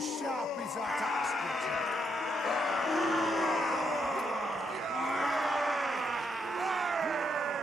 sharp is our task,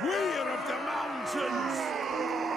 We are of the mountains!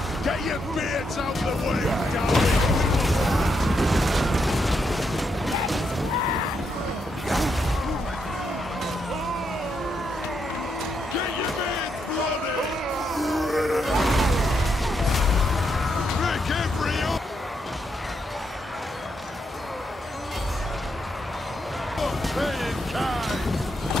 Saiyan Kai!